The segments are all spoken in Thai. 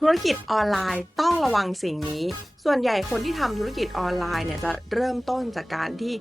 ธุรกิจออนไลน์ต้องระวังสิ่งนี้ ส่วนใหญ่คนที่ทำธุรกิจออนไลน์เนี่ยจะเริ่มต้นจากการที่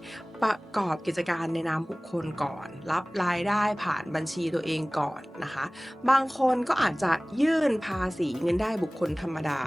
ประกอบกิจการในนามบุคคลก่อน รับรายได้ผ่านบัญชีตัวเองก่อนนะคะ บางคนก็อาจจะยื่นภาษีเงินได้บุคคลธรรมดา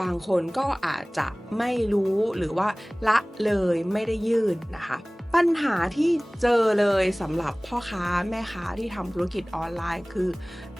บางคนก็อาจจะไม่รู้หรือว่าละเลยไม่ได้ยื่นนะคะ ปัญหาที่เจอเลยสำหรับพ่อค้าแม่ค้าที่ทำธุรกิจออนไลน์คือ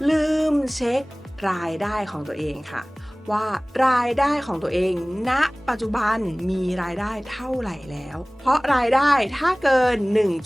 ลืมเช็ครายได้ของตัวเองค่ะ ว่ารายได้ของตัวเองณปัจจุบันมีรายได้เท่าไหร่แล้ว เพราะรายได้ถ้าเกิน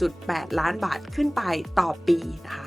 1.8 ล้านบาทขึ้นไปต่อปีนะคะ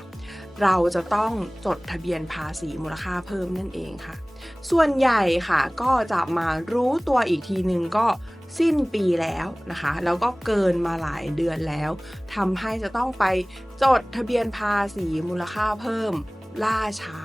เราจะต้องจดทะเบียนภาษีมูลค่าเพิ่มนั่นเองค่ะ ส่วนใหญ่ค่ะก็จะมารู้ตัวอีกทีนึงก็สิ้นปีแล้วนะคะ แล้วก็เกินมาหลายเดือนแล้วทำให้จะต้องไปจดทะเบียนภาษีมูลค่าเพิ่มล่าช้า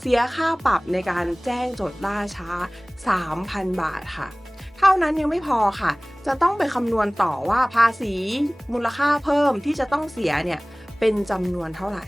เสียค่าปรับในการแจ้งจดล่าช้า 3,000 บาทค่ะ เท่านั้นยังไม่พอค่ะ จะต้องไปคำนวณต่อว่าภาษีมูลค่าเพิ่มที่จะต้องเสียเนี่ยเป็นจำนวนเท่าไหร่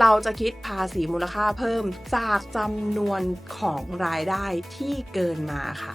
เราจะคิดภาษีมูลค่าเพิ่มจากจำนวนของรายได้ที่เกินมาค่ะ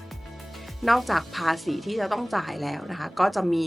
นอกจากภาษีที่จะต้องจ่ายแล้วนะคะ ก็จะมี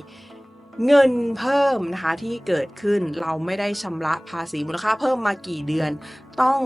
เงินเพิ่มนะคะที่เกิดขึ้นเราไม่ได้ชำระภาษีมูลค่าเพิ่มมากี่เดือน ต้อง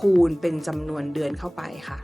คูณเป็นจำนวนเดือนเข้าไปค่ะ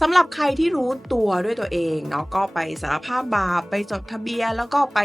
สำหรับใครที่รู้ตัวด้วยตัวเองเนาะก็ไปสารภาพบาปไปจดทะเบียน แล้วก็ไป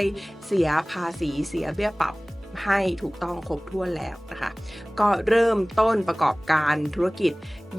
เสียภาษีเสียเบี้ยปรับ ให้ถูกต้องครบถ้วนแล้วนะคะ ก็เริ่มต้นประกอบการธุรกิจ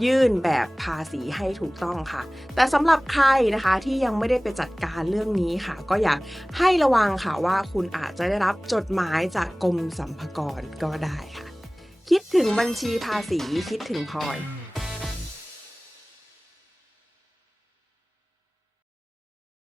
ยื่นแบบภาษีให้ถูกต้องค่ะ แต่สำหรับใครนะคะที่ยังไม่ได้ไปจัดการเรื่องนี้ค่ะ ก็อยากให้ระวังค่ะว่าคุณอาจจะได้รับจดหมายจากกรมสรรพากรก็ได้ค่ะ คิดถึงบัญชีภาษีคิดถึงพลอย